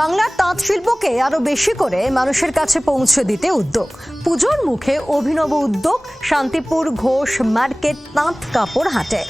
বাংলার তাঁত শিল্পকে আরও বেশি করে মানুষের কাছে পৌঁছে দিতে উদ্যোগ। পুজোর মুখে অভিনব উদ্যোগ, শান্তিপুর ঘোষ মার্কেট তাঁত কাপড় হাটে।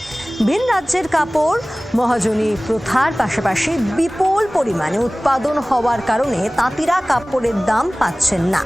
ভিন রাজ্যের কাপড়, মহাজনী প্রথার পাশাপাশি বিপুল পরিমাণে উৎপাদন হওয়ার কারণে তাঁতিরা কাপড়ের দাম পাচ্ছেন না।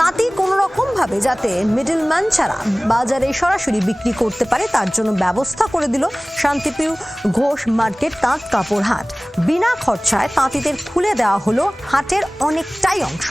তাঁতি কোনো রকম ভাবে যাতে মিডলম্যান ছাড়া বাজারে সরাসরি বিক্রি করতে পারে, তার জন্য ব্যবস্থা করে দিল শান্তিপুর ঘোষ মার্কেট তাঁত কাপড় হাট। বিনা খরচায় তাঁতিদের খুলে দেওয়া হলো হাটের অনেকটাই অংশ।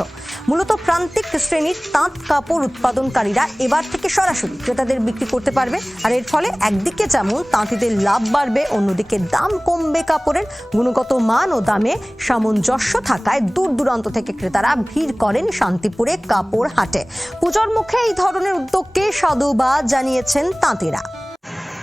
মূলত প্রান্তিক শ্রেণির তাঁত কাপড় উৎপাদনকারীরা এবার থেকে সরাসরি ক্রেতাদের বিক্রি করতে পারবে। আর এর ফলে একদিকে যেমন তাঁতিদের লাভ বাড়বে, অন্যদিকে দাম কমবে কাপড়ের। গুণগত মান ও দামে সামঞ্জস্য থাকায় দূর দূরান্ত থেকে ক্রেতারা ভিড় করেন শান্তিপুরে কাপড় হাটে। পুজোর মুখে এই ধরনের উদ্যোগকে সাধুবাদ জানিয়েছেন তাঁতিরা।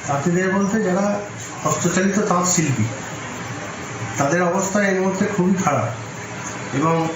তাঁতিদের বলতে যারা হস্তচালিত তাঁত শিল্পী তাদের অবস্থা এই মুহূর্তে খুবই খারাপ। এবং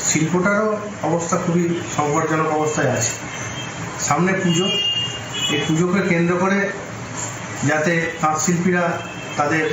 শিল্পটারও অবস্থা খুবই সংকটজনক অবস্থায় আছে। সামনে পুজো। এই পুজোকে কেন্দ্র করে যাতে তাঁত শিল্পীরা তাদের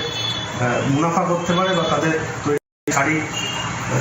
মুনাফা করতে পারে বা তাদের তৈরি শাড়ি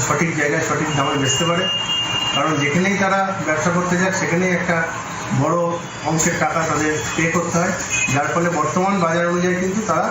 সঠিক জায়গায় সঠিক দামে বেচতে পারে। কারণ যেখানেই তারা ব্যবসা করতে যায়, সেখানেই একটা বড় অংশের টাকা তাদের পে করতে হয়। যার ফলে বর্তমান বাজার অনুযায়ী কিন্তু তারা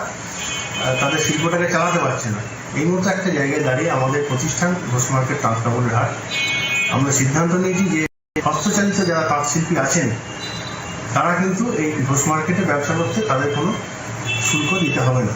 তাদের শিল্পটাকে চালাতে পারছে না। এই মতো একটা জায়গায় দাঁড়িয়ে আমাদের প্রতিষ্ঠান, ঘোষ মার্কেট কাপড়ের হাট, আমরা সিদ্ধান্ত নিয়েছি যে হস্তচালিত যারা তাঁত শিল্পী আছেন, তারা কিন্তু এই ঘোষ মার্কেটে ব্যবসা করতে তাদের কোনো শুল্ক দিতে হবে না।